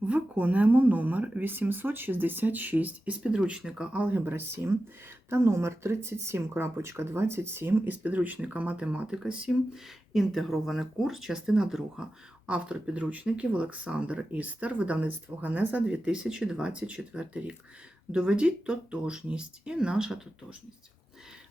Виконуємо номер 866 із підручника Алгебра 7 та номер 37.27 із підручника Математика 7, інтегрований курс, частина 2. Автор підручників Олександр Істер, видавництво Ганеза 2024 рік. Доведіть тотожність і наша тотожність.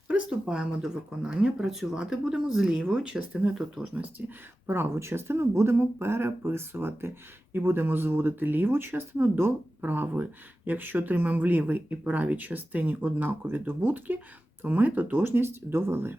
Приступаємо до виконання. Працювати будемо з лівою частиною тотожності. Праву частину будемо переписувати і будемо зводити ліву частину до правої. Якщо отримаємо в лівій і правій частині однакові добутки, то ми тотожність довели.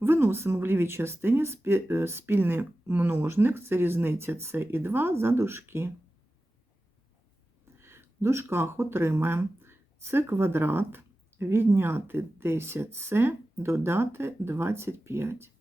Виносимо в лівій частині е, спільний множник, це різниця С і 2 за дужки. В дужках отримаємо С квадрат відняти 10С, додати 25.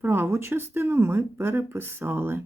Праву частину ми переписали.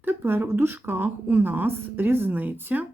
Тепер в дужках у нас різниця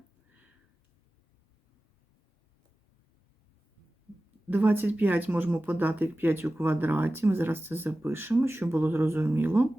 25 можемо подати як 5 у квадраті. Ми зараз це запишемо, щоб було зрозуміло.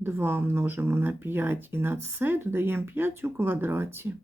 2 множимо на 5 і на це, додаємо 5 у квадраті.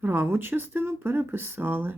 Праву частину переписали.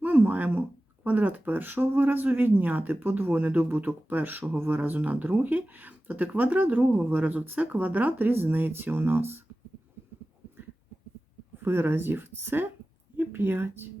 Ми маємо квадрат першого виразу відняти подвойний добуток першого виразу на другий, тобто квадрат другого виразу це квадрат різниці у нас. Виразів С і 5.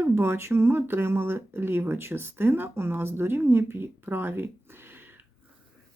Як бачимо, ми отримали ліва частина у нас дорівнює правій.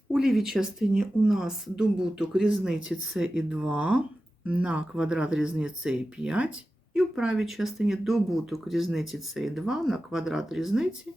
У лівій частині у нас добуток різниці С і 2 на квадрат різниці і 5. І в правій частині добуток різниці С і 2 на квадрат різниці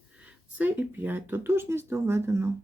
С і 5. Тотожність доведено.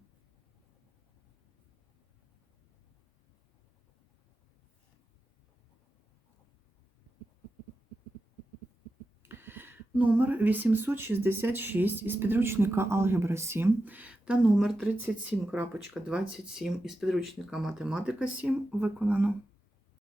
Номер 866 із підручника Алгебра 7 та номер 37.27 із підручника Математика 7 виконано.